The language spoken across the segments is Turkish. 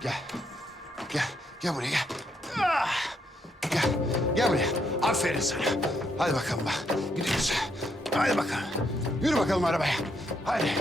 Gel. Gel. Gel buraya gel. Ah! Gel. Gel buraya. Aferin sana. Hadi bakalım bak. Gidiyoruz. Hadi bakalım. Yürü bakalım arabaya. Hadi.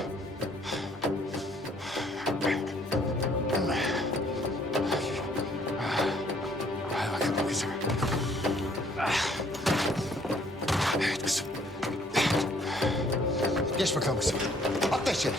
Hadi bakalım kızım. Ah. Evet kızım. Geç bakalım kızım. Atla içeri.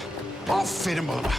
Aferin babama.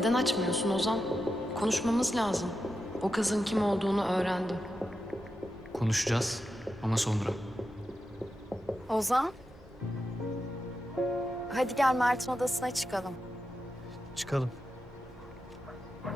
Neden açmıyorsun Ozan? Konuşmamız lazım. O kızın kim olduğunu öğrendim. Konuşacağız ama sonra. Ozan. Hadi gel Mert'in odasına çıkalım. Çıkalım.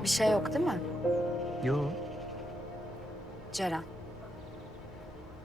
Bir şey yok değil mi Yo. Ceren?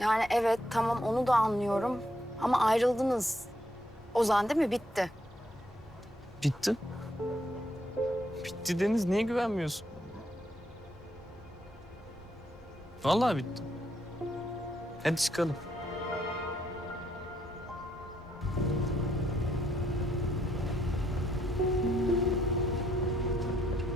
Yani evet tamam onu da anlıyorum ama ayrıldınız. Ozan değil mi? Bitti. Bitti. Bitti Deniz. Niye güvenmiyorsun? Vallahi bitti. Hadi çıkalım.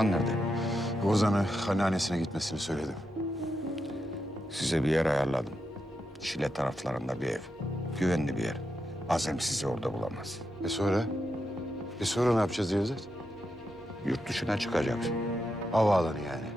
Ozan nerede? Ozan'ı anneannesine gitmesini söyledim. Size bir yer ayarladım. Şile taraflarında bir ev. Güvenli bir yer. Azem sizi orada bulamaz. E sonra? E sonra ne yapacağız Cevdet? Yurt dışına çıkacaksın. Havaalanı yani.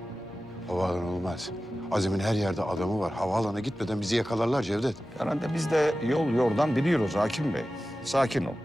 Havaalanı olmaz. Azem'in her yerde adamı var. Havaalanına gitmeden bizi yakalarlar Cevdet. Herhalde biz de yol yordan biliyoruz Hakim Bey. Sakin ol.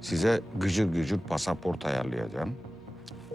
Size gıcır gıcır pasaport ayarlayacağım.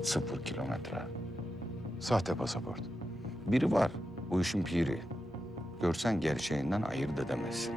Sıfır kilometre. Sahte pasaport. Biri var. Bu işin piri. Görsen gerçeğinden ayırt edemezsin.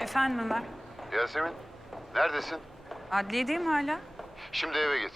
Efendim Ömer. Yasemin, neredesin? Adliyedeyim hala. Şimdi eve git.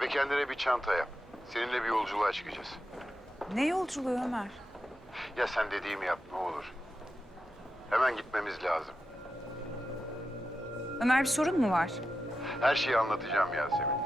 Ve kendine bir çanta yap. Seninle bir yolculuğa çıkacağız. Ne yolculuğu Ömer? Ya sen dediğimi yap ne olur. Hemen gitmemiz lazım. Ömer bir sorun mu var? Her şeyi anlatacağım Yasemin.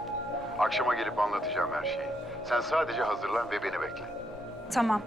Akşama gelip anlatacağım her şeyi. Sen sadece hazırlan ve beni bekle. Tamam.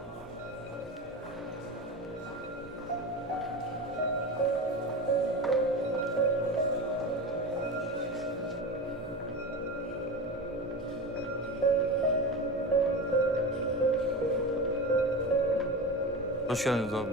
Hoş geldiniz abi.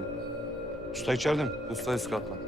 Usta içeride mi? Usta üst katta.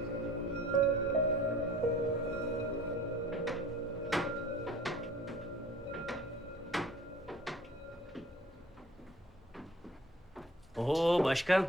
Oo başkan.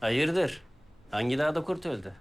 Hayırdır? Hangi dağda kurt öldü?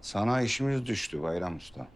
Sana işimiz düştü Bayram Usta.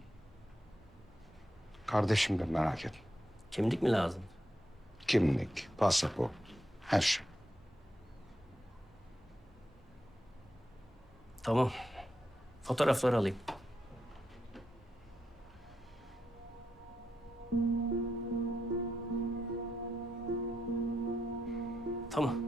Kardeşim de merak etme. Kimlik mi lazım? Kimlik, pasaport, her şey. Tamam. Fotoğrafları alayım. Tamam.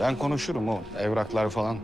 Ben konuşurum o evrakları falan.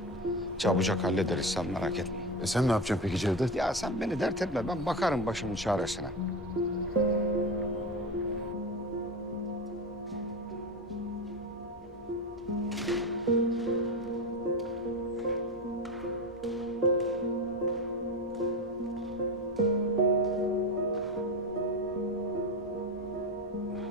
Çabucak hallederiz sen merak etme. E sen ne yapacaksın peki Cevdet? Ya sen beni dert etme ben bakarım başımın çaresine.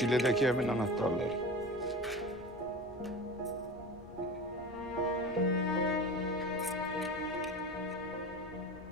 Şile'deki evin anahtarları.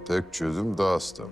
Tek çözüm daha hasta.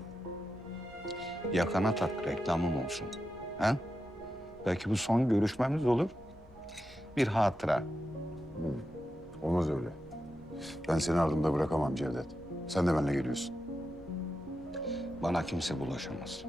Yakana tak reklamım olsun. Ha? Belki bu son görüşmemiz olur. Bir hatıra. Olmaz öyle. Ben seni ardımda bırakamam Cevdet. Sen de benimle geliyorsun. Bana kimse bulaşamaz.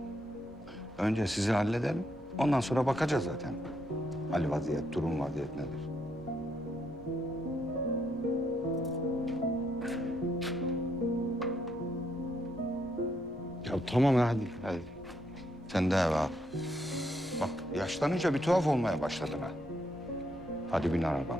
Önce sizi halledelim. Ondan sonra bakacağız zaten. Hal vaziyet, durum vaziyet nedir? Ya tamam hadi, hadi. Sen de eve al. Bak yaşlanınca bir tuhaf olmaya başladın ha. Hadi bin araban.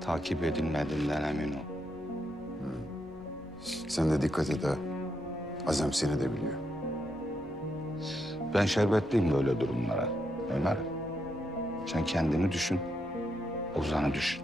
Takip edilmediğinden emin ol. Sen de dikkat et ha. Azem seni de biliyor. Ben şerbetliyim böyle durumlara. Ömer. Sen kendini düşün. Ozan'ı düşün.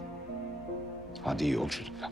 Hadi iyi yolculuklar.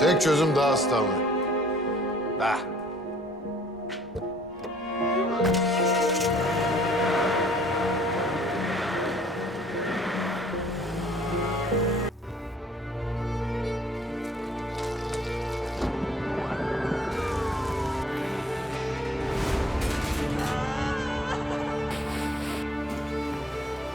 Tek çözüm daha mı? Bah.